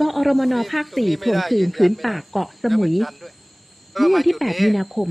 กอรมนภาค4ทวงคืนผืนป่าเกาะสมุยเมื่อวันที่ 8 มีนาคม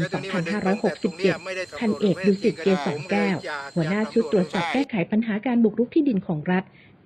2567 พันเอกดุสิตเกษรแก้ว หัวหน้าชุดตรวจสอบแก้ไขปัญหาการบุกรุกที่ดินของรัฐ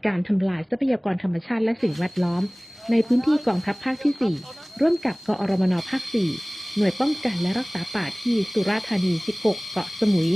การทำลายทรัพยากรธรรมชาติและสิ่งแวดล้อม ในพื้นที่กองทัพภาคที่ 4 ร่วมกับกอรมนภาค 4 หน่วยป้องกันและรักษาป่าที่สุราษฎร์ธานี 16 เกาะสมุย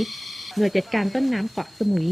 หน่วยจัดการต้นน้ำเกาะสมุย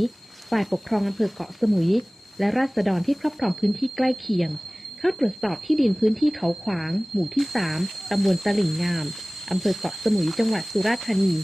ฝ่ายปกครองอำเภอเกาะสมุย และราษฎรที่ครอบครองพื้นที่ใกล้เคียง เข้าตรวจสอบที่ดินพื้นที่เขาขวาง หมู่ที่ 3 ตำบลตลิ่งงาม อำเภอเกาะสมุย จังหวัดสุราษฎร์ธานี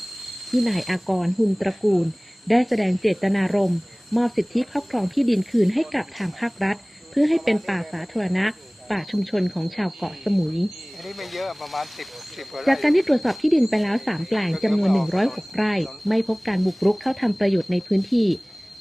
ที่นายอากร หุนตระกูล ได้แสดงเจตนารมณ์ มอบสิทธิครอบครองที่ดินคืนให้กับทางภาครัฐ เพื่อให้เป็นป่าสาธารณะป่าชุมชนของชาวเกาะสมุยอันนี้ไม่เยอะประมาณสิบสิบจากการที่ตรวจสอบที่ดินไปแล้ว 3 แปลงจำนวน 106 ไร่ ไม่พบการบุกรุกเข้าทำประโยชน์ในพื้นที่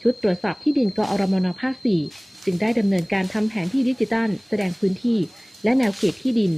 ชุดตรวจสอบที่ดินกอรมนภาค 4 จึงได้ดำเนินการทำแผนที่ดิจิตัล แสดงพื้นที่ และแนวเขตที่ดิน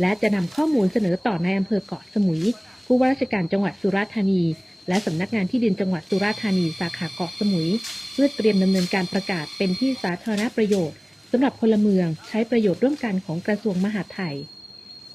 และจะนำข้อมูลเสนอต่อในอำเภอเกาะสมุย ผู้ว่าราชการจังหวัดสุราษฎร์ธานี และสำนักงานที่ดินจังหวัดสุราษฎร์ธานีสาขาเกาะสมุย เพื่อเตรียมดำเนินการประกาศเป็นที่สาธารณประโยชน์สำหรับพลเมืองใช้ประโยชน์ร่วมกันของกระทรวงมหาดไทย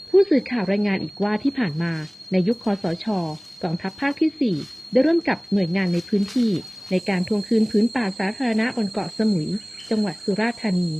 ผู้สื่อข่าวรายงานอีกว่าที่ผ่านมา ในยุคคอสชกองทัพภาคที่ 4 ได้ร่วมกับหน่วยงานในพื้นที่ ในการทวงคืนพื้นป่าสาธารณะบนเกาะสมุย จังหวัดสุราษฎร์ธานี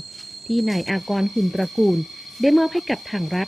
ที่นายอากรหุนตระกูล ได้มอบให้กับทางรัฐ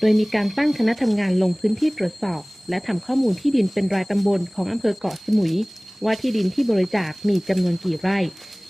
โดยมีการตั้งคณะทำงานลงพื้นที่ตรวจสอบ และทำข้อมูลที่ดินเป็นรายตำบลของอำเภอเกาะสมุย ว่าที่ดินที่บริจาคมีจำนวนกี่ไร่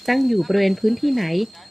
ตั้งอยู่บริเวณพื้นที่ไหน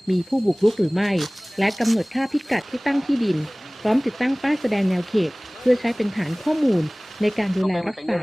มีผู้บุกรุกหรือไม่ และกำหนดค่าพิกัดที่ตั้งที่ดิน พร้อมติดตั้งป้ายแสดงแนวเขต เพื่อใช้เป็นฐานข้อมูล ในการดูแลรักษา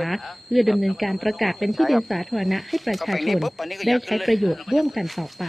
เพื่อดำเนินการประกาศเป็นที่ดินสาธารณะให้ประชาชน ได้ใช้ประโยชน์ร่วมกันต่อไป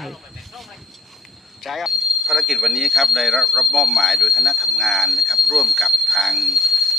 ใช่ครับภารกิจวันนี้ครับได้รับรับมอบหมายโดยคณะทำงานนะครับ ร่วมกับทาง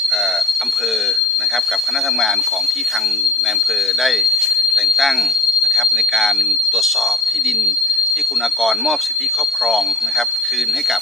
เอ่ออำเภอนะครับ กับคณะทำงานของที่ทางในอำเภอได้แต่งตั้งนะครับ ในการตรวจสอบที่ดินที่คุณอากรมอบสิทธิครอบครองนะครับ คืนให้กับ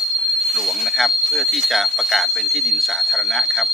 หลวงนะครับ เพื่อที่จะประกาศเป็นที่ดินสาธารณะครับ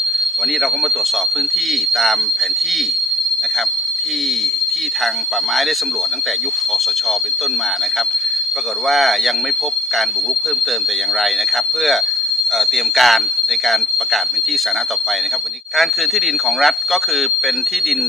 วันนี้เราก็มาตรวจสอบพื้นที่ตามแผนที่นะครับที่ที่ทางป่าไม้ได้สำรวจตั้งแต่ยุคคอสช เป็นต้นมานะครับ ปรากฏว่ายังไม่พบการบุกรุกเพิ่มเติมแต่อย่างไรนะครับ เพื่อเตรียมการในการประกาศเป็นที่สาธารณะต่อไปนะครับวันนี้การคืนที่ดินของรัฐก็คือเป็นที่ดิน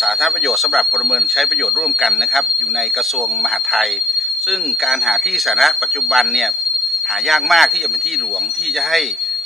สาธารณประโยชน์สำหรับพลเมืองใช้ประโยชน์ร่วมกันนะครับ อยู่ในกระทรวงมหาดไทย ซึ่งการหาที่สาธารณะปัจจุบันเนี่ยหายากมากที่จะเป็นที่หลวงที่จะให้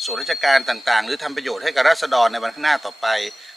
ส่วนราชการต่างๆ หรือทำประโยชน์ให้กับราษฎรในวันข้างหน้าต่อไป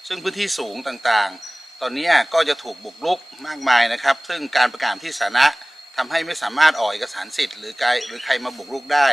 ซึ่งพื้นที่สูงต่างๆ ตอนนี้ก็จะถูกบุกรุกมากมายนะครับ ซึ่งการประกาศที่สาธารณะทำให้ไม่สามารถออกเอกสารสิทธิ์หรือใครหรือใครมาบุกรุกได้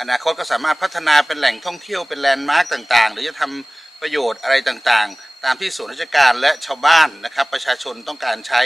อนาคตก็สามารถพัฒนาเป็นแหล่งท่องเที่ยวเป็นแลนด์มาร์กต่างๆ หรือจะทำประโยชน์อะไรต่างๆ ตามที่ส่วนราชการและชาวบ้านนะครับ ประชาชนต้องการใช้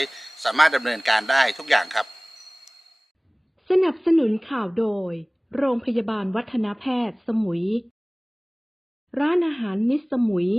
สามารถดำเนินการได้ทุกอย่างครับ สนับสนุนข่าวโดย โรงพยาบาลวัฒนแพทย์ สมุย ร้านอาหารมิสสมุย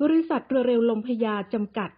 บริษัทเรือเร็วลมพยาจำกัด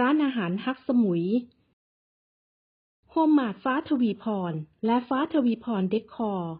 ร้านอาหารฮักสมุย โฮมมาดฟ้าทวีพร และฟ้าทวีพรเดคคอร์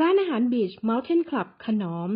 ร้านอาหารบีชเมลเทนคลับขนอม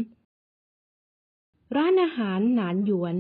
ร้านอาหารหนานหยวน